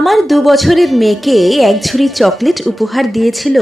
আমার দু বছরের মেয়েকে এক ঝুড়ি চকলেট উপহার দিয়েছিল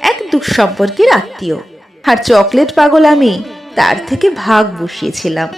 এক দুঃসম্পর্কের আত্মীয়। আর চকলেট পাগল আমি, তার থেকে ভাগ বসিয়েছিলাম।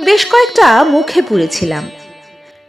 বেশ কয়েকটা মুখে পুড়েছিলাম।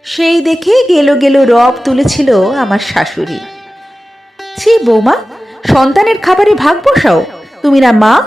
সেই দেখে গেলো গেলো রব তুলেছিল আমার শাশুড়ি। ছি বৌমা, সন্তানের খাবারে ভাগ বসাও, তুমি না মা?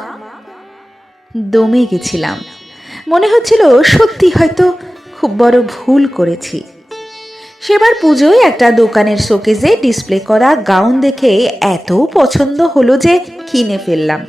দমে গেছিলাম। মনে হচ্ছিল সত্যি হয়তো খুব বড় ভুল করেছি। সেবার পুজোয় একটা দোকানের শোকেজে ডিসপ্লে করা গাউন দেখে এত পছন্দ হলো যে কিনে ফেললাম।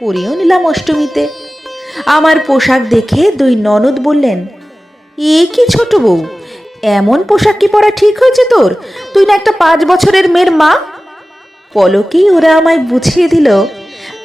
পরেও নিলাম অষ্টমীতে। আমার পোশাক দেখে দুই ননদ বললেন, এ কি ছোট বউ, এমন পোশাক কি পরা ঠিক হয়েছে তোর? তুই না একটা পাঁচ বছরের মেয়ের মা? পলকেই ওরা আমায় বুঝিয়ে দিল,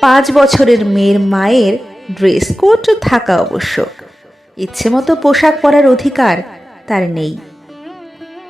পাঁচ বছরের মেয়ের মায়ের ড্রেস কোড থাকা আবশ্যক। ইচ্ছে মতো পোশাক পরার অধিকার তার নেই।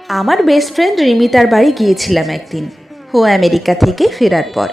আমার বেস্ট ফ্রেন্ড রিমিতার বাড়ি গিয়েছিলাম একদিন। হো আমেরিকা থেকে ফেরার পর।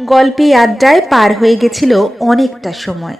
গল্পে আড্ডায় পার হয়ে গেছিল অনেকটা সময়।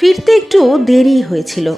ফিরতে একটু দেরি হয়েছিল।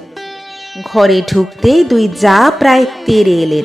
ঘরে ঢুকতেই দুই যা প্রায় তেরে এলেন।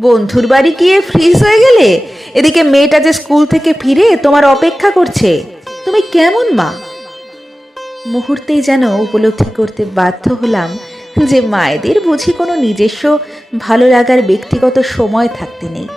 বন্ধুর বাড়ি গিয়ে ফ্রিজ হয়ে গেলে? এদিকে মেয়েটা যে স্কুল থেকে ফিরে তোমার অপেক্ষা করছে। তুমি কেমন মা? মুহূর্তেই যেন উপলব্ধি করতে বাধ্য হলাম যে মায়েদের বুঝি কোনো নিজস্ব ভালো লাগার ব্যক্তিগত সময় থাকতে নেই।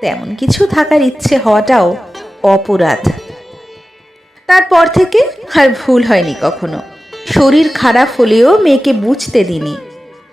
তেমন কিছু থাকার ইচ্ছে হওয়াটাও অপরাধ। তারপর থেকে আর ভুল হয়নি কখনো। শরীর খারাপ হলেও মেয়েকে বুঝতে দিনি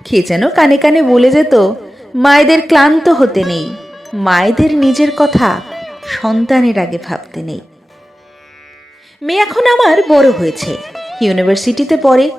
কে যেন কানে কানে বলে যেত, মায়েদের ক্লান্ত হতে নেই। মায়েদের নিজের কথা সন্তানের আগে ভাবতে নেই। মেয়ে এখন আমার বড় হয়েছে। ইউনিভার্সিটিতে পড়ে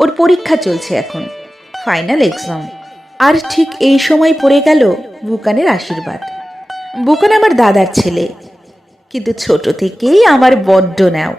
ওর পরীক্ষা চলছে এখন ফাইনাল এক্সাম আর ঠিক এই সময় পড়ে গেল বুকানের আশীর্বাদ। বুকান আমার দাদার ছেলে, কিন্তু ছোট থেকেই আমার বড্ড নাও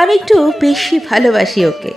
আমি একটু বেশি ভালোবাসি ওকে।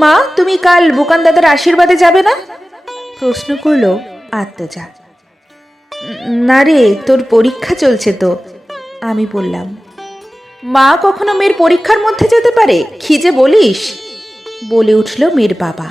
মা, তুমি কাল বুকান দাদার আশীর্বাদে যাবে না? প্রশ্ন করল আত্মজা। না রে, তোর পরীক্ষা চলছে তো, আমি বললাম। মা কখনো মেয়ের পরীক্ষার মধ্যে যেতে পারে? যে বলিস? বলে উঠল মেয়ের বাবা।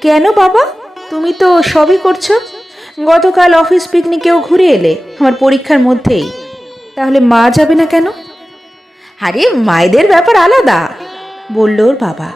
কেন বাবা? তুমি তো সবই করছ। গতকাল অফিস পিকনিকেও ঘুরে এলে আমার পরীক্ষার মধ্যেই। তাহলে মা যাবে না কেন? আরে, মায়েদের ব্যাপার আলাদা, বলল ওর বাবা।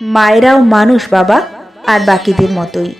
মায়েরাও মানুষ বাবা, আর বাকিদের মতোই।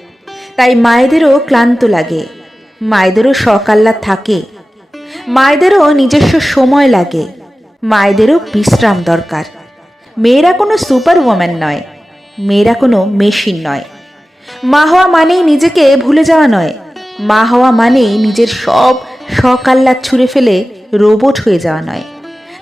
তাই মায়েদেরও ক্লান্ত লাগে। মায়েদেরও সকাল্লা থাকে। মায়েদেরও নিজস্ব সময় লাগে। মায়েদেরও বিশ্রাম দরকার। মেয়েরা কোনো সুপার ওম্যান নয়, মেয়েরা কোনো মেশিন নয়। মা হওয়া মানেই নিজেকে ভুলে যাওয়া নয়। মা হওয়া মানেই নিজের সব সকাল্লা ছুঁড়ে ফেলে রোবট হয়ে যাওয়া নয়।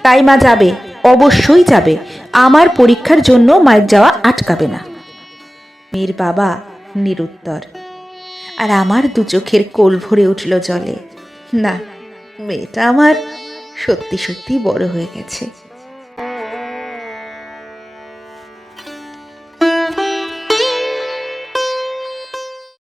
তাই মা যাবে, অবশ্যই যাবে। আমার পরীক্ষার জন্য মায়ের যাওয়া আটকাবে না। মেয়ের বাবা নিরুত্তর। আর আমার দু চোখের কোল ভরে উঠল জলে। না, মেয়েটা আমার সত্যি সত্যি বড় হয়ে গেছে।